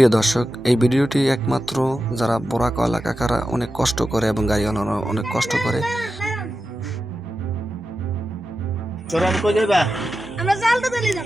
প্রিয় দর্শক এই ভিডিওটি একমাত্র যারা বরাক এলাকাকারা অনেক কষ্ট করে এবং গাড়িওয়ালারা অনেক কষ্ট করে। কই আমরা জালটা দিলে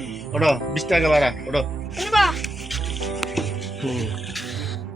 টাকা ভাড়া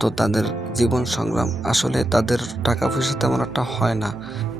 তো তাদের জীবন সংগ্রাম আসলে তাদের টাকা পয়সা তেমন একটা হয় না।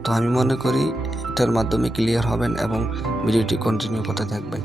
তো আমি মনে করি এটার মাধ্যমে ক্লিয়ার হবেন এবং ভিডিওটি কন্টিনিউ করতে থাকবেন।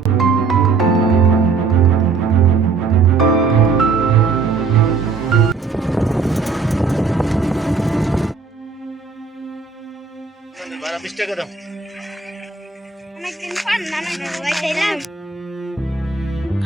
ভাড়া বিশ টাকা দাও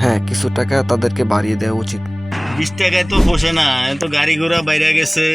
হ্যাঁ কিছু টাকা তাদেরকে বাড়িয়ে দেওয়া উচিত। বিশ টাকায় তো পোষে না তো গাড়ি ঘোড়া বাইরে গেছে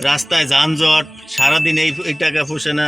রাস্তায় যানজট সারাদিন এই এই টাকা পোষে না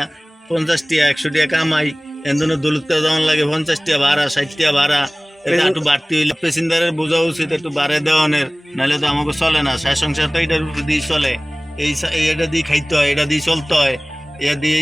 পঞ্চাশ টাকা একশো টাকা কামাই এর জন্য দলুতে যেমন লাগে পঞ্চাশ টাকা ভাড়া ষাট টাকা ভাড়া এটা একটু বাড়তি হইলে প্যাসেঞ্জারের বোঝা উচিত একটু বাড়ে দেওয়ানের নাহলে তো আমাকে চলে না সায় সংসার তো এটার উপর দিয়ে চলে। এই এটা দিয়ে খাইতে হয় এটা দিয়ে চলতে হয় এটা দিয়ে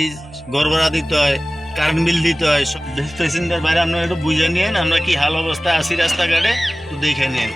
ঘর দিতে হয় কারেন্ট বিল দিতে হয়, সব প্যাসেঞ্জার বাইরে আপনারা একটু বুঝে নিয়েন, আমরা কি হাল অবস্থায় আছি রাস্তাঘাটে দেখে নিন।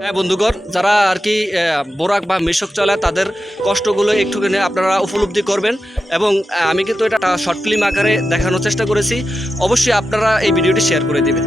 হ্যাঁ বন্ধুগণ, যারা আর কি বোরাক বা মিশক চালায় তাদের কষ্টগুলো একটুখানি আপনারা উপলব্ধি করবেন এবং আমি কিন্তু এটা শর্ট ফিল্ম আকারে দেখানোর চেষ্টা করেছি। অবশ্যই আপনারা এই ভিডিওটি শেয়ার করে দিবেন।